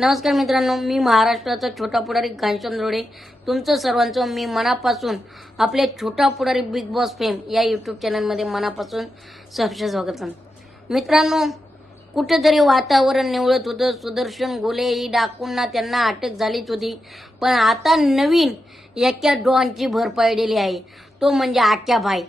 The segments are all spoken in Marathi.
नमस्कार मित्रांनो मी महाराष्ट्राचा छोटा पुढारी घनश्याम रोडे. तुमचं सर्वांचं मी मनापासून आपल्या Chhota Pudhari Bigg Boss fame या यूट्यूब चॅनलमध्ये मनापासून सहर्ष स्वागत. मित्रांनो कुठेतरी वातावरण निवळत होतं. सुदर्शन गोले ही डाकूंना त्यांना अटक झालीच होती. पण आता नवीन एका डॉनची भर पडलेली आहे. तो म्हणजे आख्या भाई.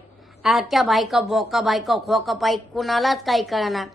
आख्या भाई का बोका भाई का खोका भाई कोणालाच काही कळणार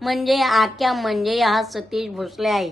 म्हणजे आख्या म्हणजे हा सतीश भोसले आहे.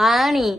आणि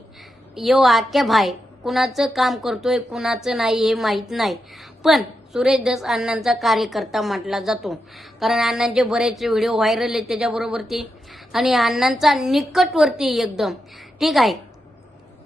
यो आख्या भाय कुणाचं काम करतोय कुणाचं नाही हे माहीत नाही. पण सुरेश दस अण्णांचा कार्यकर्ता म्हटला जातो. कारण अण्णांचे बरेच व्हिडिओ व्हायरल आहेत त्याच्याबरोबरती. आणि अण्णांचा निकटवरती एकदम. ठीक आहे.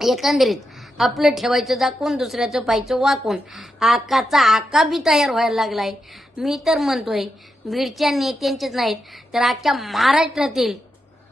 एकंदरीत आपलं ठेवायचं दाखवून दुसऱ्याचं पाहायचं वाकून. आकाचा आका बी तयार व्हायला लागलाय. मी तर म्हणतोय बीडच्या नेत्यांचेच नाहीत तर आजच्या महाराष्ट्रातील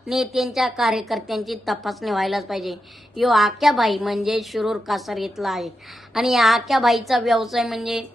नेत्यांच्या कार्यकर्त्यांची तपासणी व्हायलाच पाहिजे. यो आक्याबाई म्हणजे शिरूर कासर इथला आहे. आणि या आक्याबाईचा व्यवसाय म्हणजे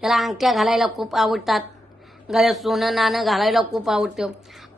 त्याला अंगठ्या घालायला खूप आवडतात. गळ्यात सोनं नाणं घालायला खूप आवडतं.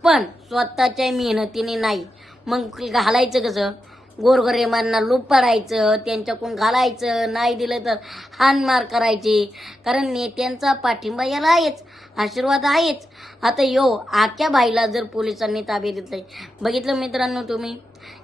पण स्वतःच्या मेहनतीने नाही. मग घालायचं कसं? गोरगरिबांना लूप त्यांच्याकडून घालायचं नाही दिलं तर हानमार करायची. कारण नेत्यांचा पाठिंबा याला आहेच आशीर्वाद आहेच. आता यो आख्या बाईला जर पोलिसांनी ताब्यात घेतलं बघितलं मित्रांनो तुम्ही?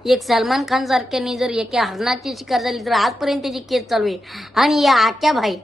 एक सलमान खान सारख्यानी जर एका हरणाची शिकार झाली तर आजपर्यंत त्याची केस चालू आहे. आणि या आख्या भाई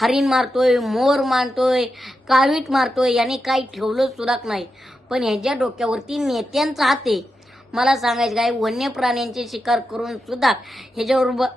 हरिण मारतोय मोर मारतोय काळवीट मारतोय याने काही ठेवलं सुद्धा नाही. पण ह्याच्या डोक्यावरती नेत्यांचा हात आहे. मला सांगायचं काय वन्य प्राण्यांची शिकार करून सुद्धा ह्याच्यावर ब-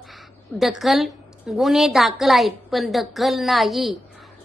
दखल गुन्हे दाखल आहेत पण दखल नाही.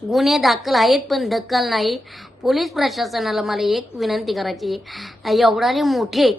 गुन्हे दाखल आहेत पण दखल नाही. पोलीस प्रशासनाला मला एक विनंती करायची एवढाने मोठे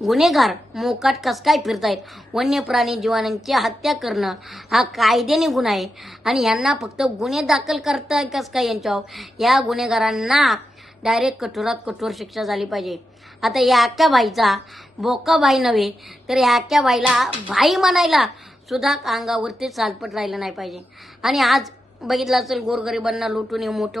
गुन्हेगार मोकाट कस काय फिरतायत? वन्य प्राणी जीवांची हत्या करणं हा कायद्याने गुन्हा आहे. आणि यांना फक्त गुन्हे दाखल करताय कस काय यांच्यावर? या गुन्हेगारांना डायरेक्ट कठोरात कठोर शिक्षा झाली पाहिजे. आता या आक्या बाईचा बोका भाई नव्हे तर या अख्या बाईला भाई म्हणायला सुद्धा अंगावरती चालपट राहिलं नाही पाहिजे. आणि आज बघितलं असेल गोरगरिबांना लुटून हे मोठं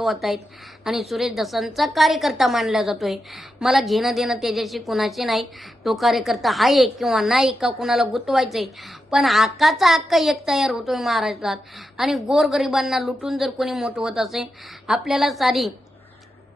होत आहेत. आणि सुरेश दसांचा कार्यकर्ता मानला जातोय. मला घेणं देणं त्याच्याशी कुणाचे नाही. तो कार्यकर्ता आहे किंवा नाही का कुणाला गुतवायचंय. पण आकाचा हक्क एक तयार होतोय महाराष्ट्रात. आणि गोरगरिबांना लुटून जर कोणी मोठं होत असेल आपल्याला साधी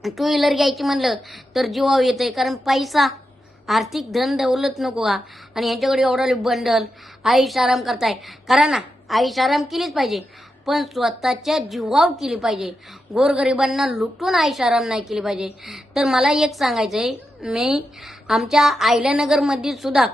टू व्हीलर घ्यायची म्हणलं तर जीवाव येतंय. कारण पैसा आर्थिक धन दौलत नको हा. आणि यांच्याकडे एवढा बंडल आयुष आराम करताय. करा ना आयुष आराम केलीच पाहिजे. पण स्वतःच्या जीवाव केली पाहिजे. गोरगरिबांना लुटून आयुष नाही केली पाहिजे. तर मला एक सांगायचं आहे मी आमच्या आयल्यानगरमध्ये सुद्धा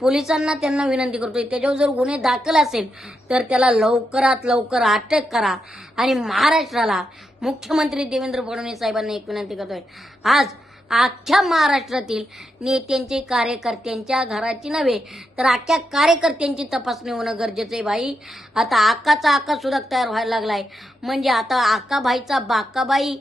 पोलिसांना त्यांना विनंती करतोय. त्याच्यावर जर गुन्हे दाखल असेल तर त्याला लवकरात लवकर अटक करा. आणि महाराष्ट्राला मुख्यमंत्री देवेंद्र फडणवीस साहेबांना एक विनंती करतोय. आज अख्ख्या महाराष्ट्रातील नेत्यांचे कार्यकर्त्यांच्या घराची नव्हे तर अख्ख्या कार्यकर्त्यांची तपासणी होणं गरजेचं आहे बाई. आता आकाचा आका सुद्धा तयार व्हायला लागलाय. म्हणजे आता आकाबाईचा बाकाबाई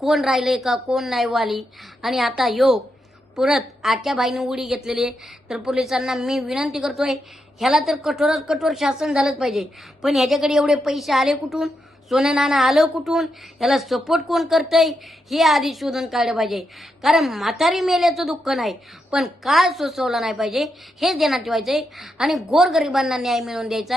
कोण राहिले का कोण नाही वाली आणि आता योग परत आक्याबाईने उडी घेतलेली आहे. तर पोलिसांना मी विनंती करतोय ह्याला तर कठोरात कठोर शासन झालंच पाहिजे. पण ह्याच्याकडे एवढे पैसे आले कुठून? सोने नाना आलं कुठून? याला सपोर्ट कोण करतंय? हे आधी शोधून काढलं पाहिजे. कारण म्हातारी मेल्याचं दुःख नाही पण काळ सोसवला नाही पाहिजे. हेच देण्यात ठेवायचंय. आणि गोरगरिबांना न्याय मिळवून द्यायचा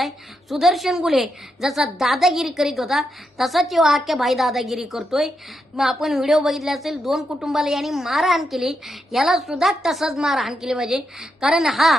आहे सुदर्शन गुले जसा दादागिरी करीत होता तसाच यो आख्या भाई दादागिरी करतोय. मग आपण व्हिडिओ बघितला असेल दोन कुटुंबाला यांनी मारहाण केली. याला सुद्धा तसाच मारहाण केली पाहिजे. कारण हा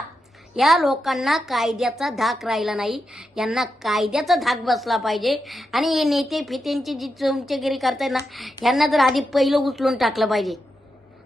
या लोकांना कायद्याचा धाक राहिला नाही. यांना कायद्याचा धाक बसला पाहिजे. आणि हे नेते फितेंची जी चमचेगिरी करतायत ना यांना तर आधी पहिलं उचलून टाकलं पाहिजे.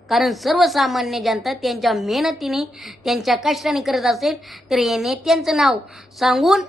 कारण सर्वसामान्य जनता त्यांच्या मेहनतीने त्यांच्या कष्टाने करत असेल तर हे नेत्यांचं नाव सांगून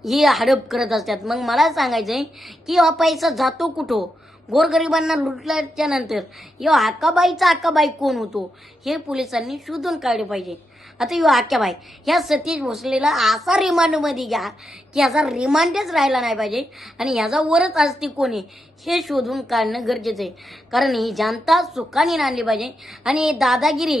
ही हडप करत असतात. मग मला सांगायचंय की हा पैसा जातो कुठं? गोरगरिबांना लुटल्याच्या नंतर यो आकाबाईचा आकाबाई कोण होतो? हे पोलिसांनी शोधून काढले पाहिजे. आता यो भाई ह्या सतीश भोसलेला असा रिमांडमध्ये घ्या की ह्याचा रिमांडच राहिला नाही पाहिजे आणि ह्याचा वरच असते कोणी हे शोधून काढणं गरजेचं आहे. कारण ही जनता सुखाने आणली पाहिजे आणि हे दादागिरी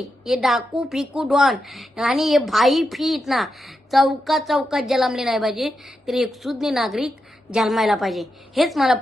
हे डाकू फिकू डॉन आणि हे भाई फीत ना चौका चौकात जलमले नाही पाहिजे तर एक सुज्ञ नागरिक जन्मायला पाहिजे. हेच मला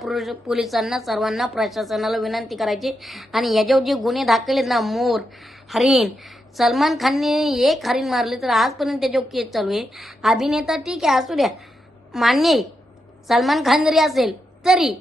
पोलिसांना सर्वांना प्रशासनाला विनंती करायची आणि याच्यावर जे गुन्हे दाखल आहेत ना मोर हरिण सलमान खानने एक हरिण मारले तर आजपर्यंत त्याच्यावर केस चालू आहे. अभिनेता ठीक आहे असू द्या. मान्य आहे. सलमान खान जरी असेल तरी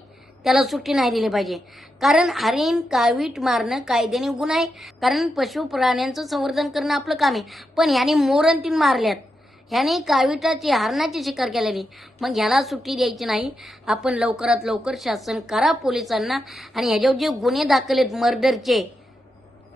त्याला सुट्टी नाही दिली पाहिजे. कारण हरिण कावीट मारणं कायद्याने गुन्हा आहे. कारण पशु प्राण्यांचं संवर्धन करणं आपलं काम आहे. पण ह्याने मोरण तीन मारल्यात. ह्याने काविटाची हरणाची शिकार केलेली मग ह्याला सुट्टी द्यायची नाही. आपण लवकरात लवकर शासन करा पोलिसांना. आणि ह्याच्यावर जे गुन्हे दाखल आहेत मर्डरचे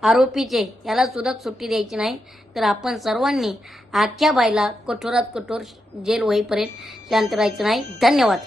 आरोपीचे याला सुद्धा सुट्टी द्यायची नाही. तर आपण सर्वांनी आख्या बाईला कठोरात कठोर जेल होईपर्यंत शांत राहायचं नाही. धन्यवाद.